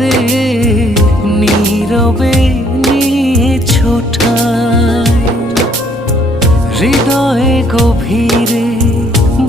করে নীরবে নিয়ে হৃদয়ে গভীরে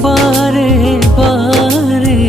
বারে বারে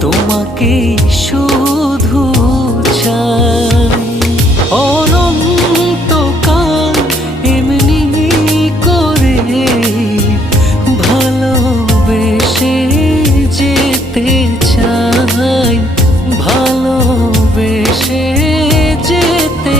তোমাকে সুর